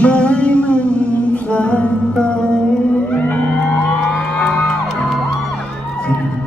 ไม่มันพลาดไป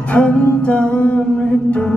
พันตามฤดู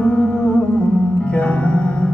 กาล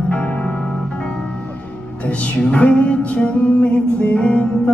แต่ชีวิตยัไม่เปลี่ยนไป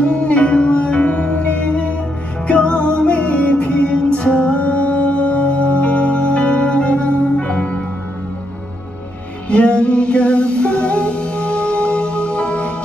นในวันนี้ ก็ไม่เพียงเธอ ยังกับรัก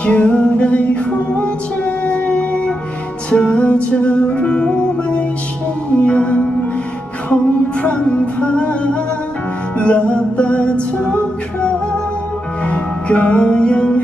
อยู่ในหัวใจ เธอจะรู้ไหมฉันยังคงพรั่งพาหลับตาทุกครั้งก็ยัง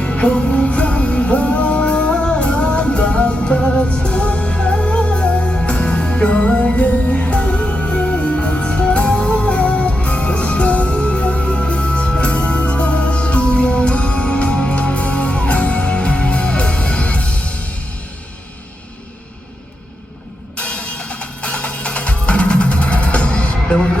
There was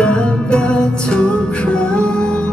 รักรักทุกครั้ง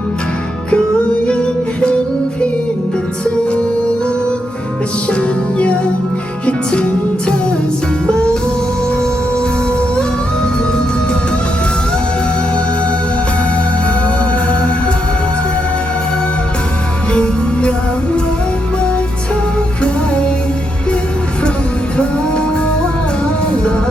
ก็ยังเห็นเพียงแต่เธอและฉันยังคิดถึงเธอเสมอ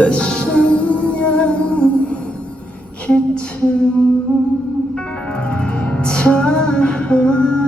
แต่ฉันยังคิดถึงเธอ